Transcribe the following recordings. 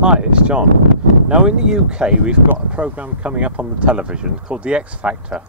Hi, it's John. Now, in the UK, we've got a program coming up on the television called The X Factor,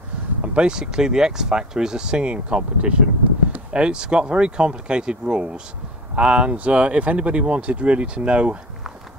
and basically, The X Factor is a singing competition. It's got very complicated rules, and uh, if anybody wanted really to know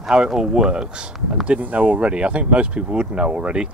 how it all works and didn't know already, I think most people would know already,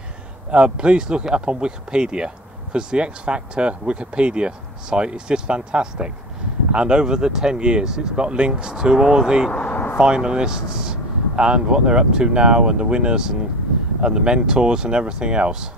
uh, please look it up on Wikipedia because the X Factor Wikipedia site is just fantastic. And over the 10 years, it's got links to all the finalists and what they're up to now, and the winners and, and the mentors and everything else.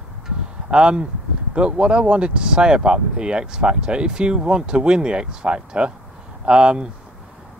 Um, but what I wanted to say about the X Factor, if you want to win the X Factor, um,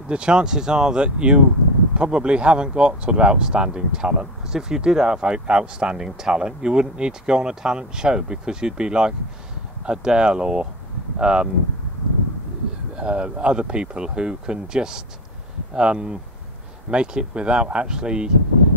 the chances are that you probably haven't got sort of outstanding talent. Because if you did have outstanding talent, you wouldn't need to go on a talent show because you'd be like Adele or um, uh, other people who can just um, make it without actually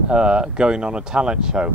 uh, going on a talent show.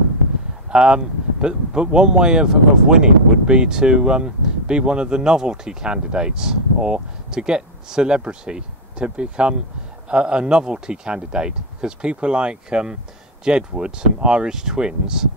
Um, but but one way of, of winning would be to um, be one of the novelty candidates or to get celebrity to become a, a novelty candidate because people like um, Jedward, some Irish twins,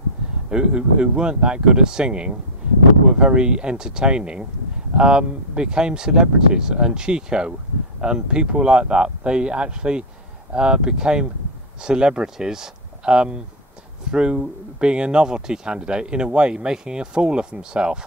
who, who, who, weren't that good at singing but were very entertaining, um, became celebrities, and Chico and people like that. They actually uh, became celebrities um, through being a novelty candidate, in a way, making a fool of themselves.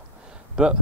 But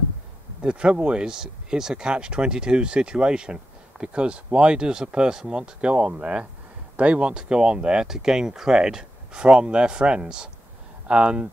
the trouble is, it's a catch 22 situation because why does a person want to go on there? They want to go on there to gain cred from their friends, and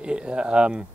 it, um,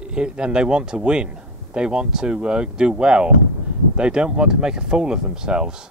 it, and they want to win. They want to uh, do well. They don't want to make a fool of themselves,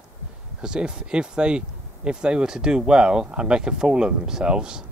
because if if they if they were to do well and make a fool of themselves,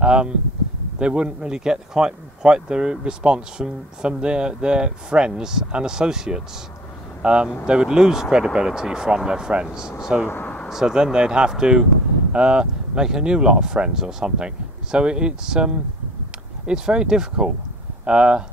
um, they wouldn't really get quite quite the response from from their their friends and associates um, they would lose credibility from their friends. So, so then they'd have to uh, make a new lot of friends or something. So it's um, it's very difficult uh,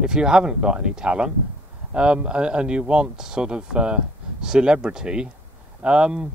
if you haven't got any talent um, and, you want sort of uh, celebrity. Um,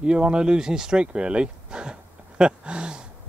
you're on a losing streak, really.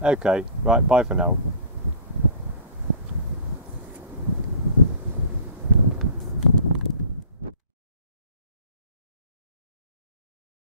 okay, right. Bye for now.